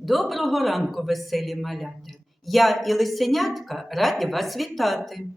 Доброго ранку, веселі малята! Я і лисенятка раді вас вітати.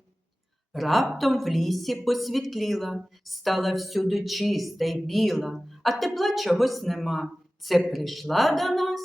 Раптом в лісі посвітліла, стала всюди чиста й біла, а тепла чогось нема. Це прийшла до нас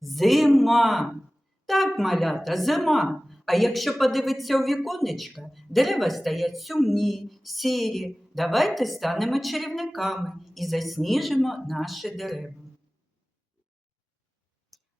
зима. Так, малята, зима. А якщо подивитися у віконечка, дерева стоять сумні, сірі. Давайте станемо чарівниками і засніжимо наші дерева.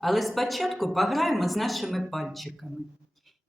Але спочатку пограємо з нашими пальчиками.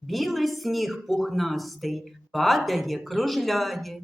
Білий сніг пухнастий падає, кружляє,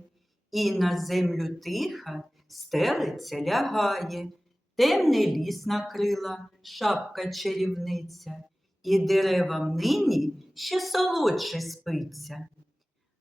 і на землю тиха стелиться, лягає. Темний ліс накрила шапка чарівниця, і деревам нині ще солодше спиться.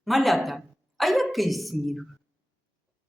Малята, а який сніг?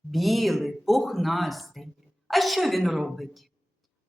Білий, пухнастий. А що він робить?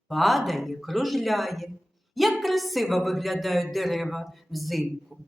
Падає, кружляє. Як красиво виглядають дерева взимку.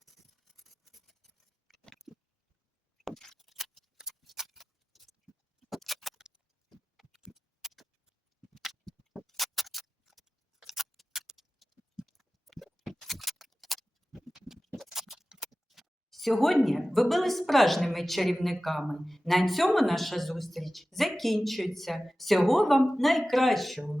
Сьогодні ви були справжніми чарівниками. На цьому наша зустріч закінчується. Всього вам найкращого!